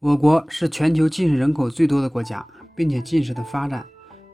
我国是全球近视人口最多的国家，并且近视的发展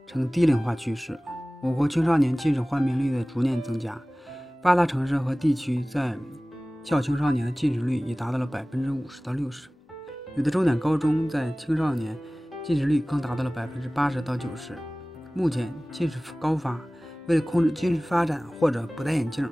呈低龄化趋势。我国青少年近视患病率的逐年增加，八大城市和地区在校青少年的近视率已达到了百分之五十到六十，有的重点高中在青少年近视率更达到了百分之八十到九十。目前近视高发，为了控制近视发展或者不戴眼镜，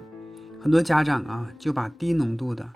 很多家长啊就把低浓度的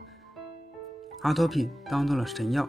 阿托品当做了神药。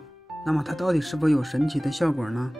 那么它到底是否有神奇的效果呢？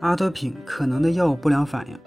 阿托品可能的药物不良反应，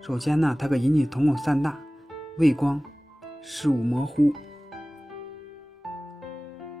首先呢，它可引起瞳孔散大、畏光、视物模糊；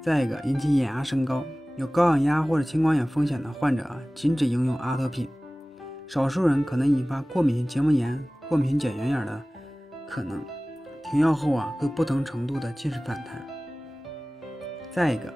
再一个，引起眼压升高。有高眼压或者青光眼风险的患者啊，禁止应用阿托品。少数人可能引发过敏性结膜炎、过敏性睑缘眼的可能。停药后啊，会不同程度的近视反弹。再一个。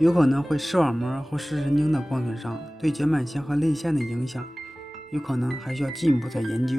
有可能会视网膜或视神经的光损伤，对睑板腺和泪腺的影响，有可能还需要进一步再研究。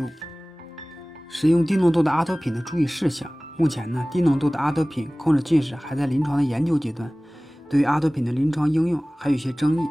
使用低浓度的阿托品的注意事项，目前呢，低浓度的阿托品控制近视还在临床的研究阶段，对于阿托品的临床应用还有些争议。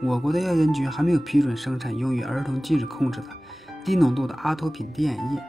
我国的药监局还没有批准生产用于儿童近视控制的低浓度的阿托品滴眼液。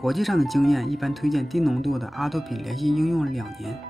国际上的经验一般推荐低浓度的阿托品连续应用两年。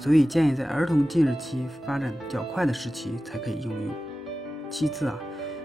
所以建议在儿童近视期发展较快的时期才可以应用。其次啊，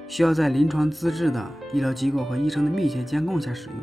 需要在临床资质的医疗机构和医生的密切监控下使用。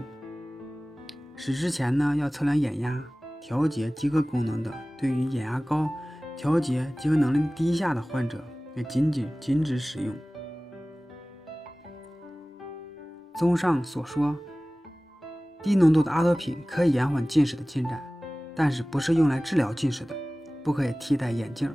使之前呢，要测量眼压、调节饥渴功能等。对于眼压高、调节饥渴能力低下的患者，也仅仅禁止使用。综上所说，低浓度的阿托品可以延缓近视的进展，但是不是用来治疗近视的。不可以替代眼镜，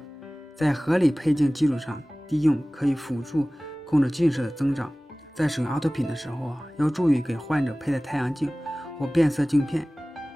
在合理配镜基础上，低用可以辅助控制近视的增长。在使用阿托品的时候啊，要注意给患者佩戴太阳镜或变色镜片，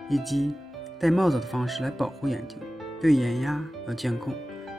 以及戴帽子的方式来保护眼睛。对眼压要监控，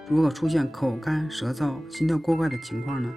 如果出现口干舌燥、心跳过快的情况呢，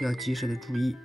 要及时的注意。